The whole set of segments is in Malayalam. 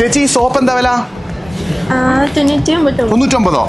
ചേച്ചി സോപ്പ് എന്താ വില? തൊണ്ണൂറ്റൊമ്പതോ?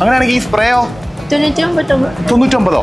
അങ്ങനെയാണെങ്കിൽ ഈ സ്പ്രേയോ തൊണ്ണൂറ്റൊമ്പതോ?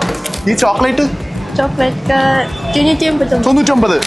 ഈ ചോക്ലേറ്റ് തൊണ്ണൂറ്റൊമ്പത്.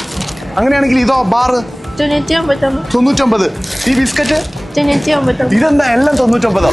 അങ്ങനെയാണെങ്കിൽ ഇതോ ബാറ് ഒമ്പത് തൊണ്ണൂറ്റൊമ്പത്. ഈ ബിസ്ക്കറ്റ് ഇതെന്താ എല്ലാം തൊണ്ണൂറ്റൊമ്പതോ?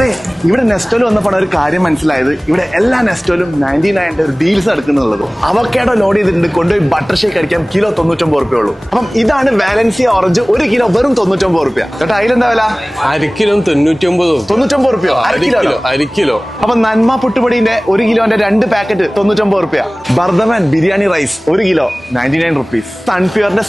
അതെ ഇവിടെ നെസ്റ്റോൽ വന്നപ്പോൾ ഒരു കാര്യം മനസ്സിലായത്. ഇവിടെ എല്ലാ നെസ്റ്റോലും നയന്റി നയന്റെ ഒരു ഡീൽസ് നടക്കുന്നുള്ളത്. അവക്കേടോ ലോഡ് ചെയ്തിട്ടുണ്ട് കൊണ്ടുപോയി ബട്ടർ ഷേക്ക് അടിക്കാൻ കിലോ തൊണ്ണൂറ്റൊമ്പത് റുപ്യ ഉള്ളൂ. അപ്പം ഇതാണ് വാലൻസിയ ഓറഞ്ച് ഒരു കിലോ വെറും തൊണ്ണൂറ്റൊമ്പത് റുപ്യ. ചേട്ടാ അതിലെന്താ വില? അരക്കിലോ തൊണ്ണൂറ്റി ഒമ്പതോ തൊണ്ണൂറ്റൊമ്പത്. റുപ്യ. അര കിലോ അരക്കിലോ അരക്കിലോ അപ്പൊ നന്മ പുട്ടുപൊടിന്റെ ഒരു കിലോന്റെ രണ്ട് പാക്കറ്റ് തൊണ്ണൂറ്റൊമ്പത് റുപ്യ. ബർദമാൻ ബിരിയാണി റൈസ് ഒരു കിലോ നയന്റി നയൻ റുപ്പീസ് സൺഫ്യൂറിന്റെ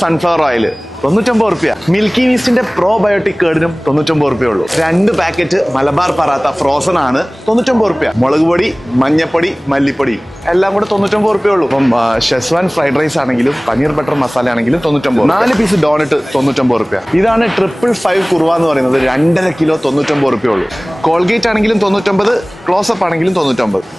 സൺഫ്ലവർ ഓയിൽ തൊണ്ണൂറ്റൊമ്പത് റുപ്യ. മിൽക്കി മീസ്റ്റിന്റെ പ്രോബയോട്ടിക് കേടിനും തൊണ്ണൂറ്റൊമ്പത് റുപ്യ ഉള്ളൂ. രണ്ട് പാക്കറ്റ് മലബാർ പറാത്ത ഫ്രോസൺ ആണ് തൊണ്ണൂറ്റൊമ്പത് റുപ്യ. മുളക് പൊടി മഞ്ഞപ്പൊടി മല്ലിപ്പൊടി എല്ലാം കൂടെ തൊണ്ണൂറ്റൊമ്പത് റുപ്യ ഉള്ളൂ. അപ്പം ഷെസ്വാൻ ഫ്രൈഡ് റൈസ് ആണെങ്കിലും പനീർ ബട്ടർ മസാല ആണെങ്കിലും തൊണ്ണൂറ്റൊമ്പത് നാല് പീസ് ഡോണറ്റ് തൊണ്ണൂറ്റൊമ്പത് റുപ്യ. ഇതാണ് ട്രിപ്പിൾ ഫൈവ് കുറുവ എന്ന് പറയുന്നത്. രണ്ടര കിലോ തൊണ്ണൂറ്റൊമ്പത് റുപ്യ ഉള്ളൂ. കോൾഗേറ്റ് ആണെങ്കിലും തൊണ്ണൂറ്റൊമ്പത് ക്ലോസപ്പ് ആണെങ്കിലും തൊണ്ണൂറ്റൊമ്പത്.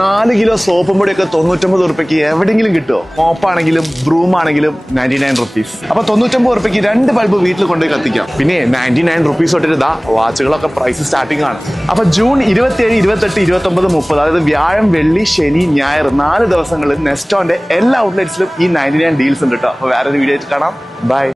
നാല് കിലോ സോപ്പും പൊടിയൊക്കെ തൊണ്ണൂറ്റൊമ്പത് ഉറുപ്പയ്ക്ക് എവിടെയെങ്കിലും കിട്ടുമോ മോപ്പാണെങ്കിലും ബ്രൂം ആണെങ്കിലും നയന്റി നയൻ റുപ്പീസ് അപ്പൊ തൊണ്ണൂറ്റൊമ്പത് ഉറുപ്പയ്ക്ക് രണ്ട് ബൾബ് വീട്ടിൽ കൊണ്ടുപോയി കത്തിക്കാം. പിന്നെ നയന്റി നയൻ റുപ്പീസ് തൊട്ടിട്ട് ഇതാ വാച്ചുകളൊക്കെ പ്രൈസ് സ്റ്റാർട്ടിംഗ് ആണ്. അപ്പൊ ജൂൺ ഇരുപത്തിയേഴ് ഇരുപത്തെട്ട് ഇരുപത്തൊമ്പത് മുപ്പത് അതായത് വ്യാഴം വെള്ളി ശനി ഞായർ നാല് ദിവസങ്ങളിൽ നെസ്റ്റോന്റെ എല്ലാ ഔട്ട്ലെറ്റ്സിലും ഈ നയന്റി നയൻ ഡീൽസ് ഉണ്ട് കേട്ടോ അപ്പൊ വേറൊരു വീഡിയോ ആയിട്ട് കാണാം. ബൈ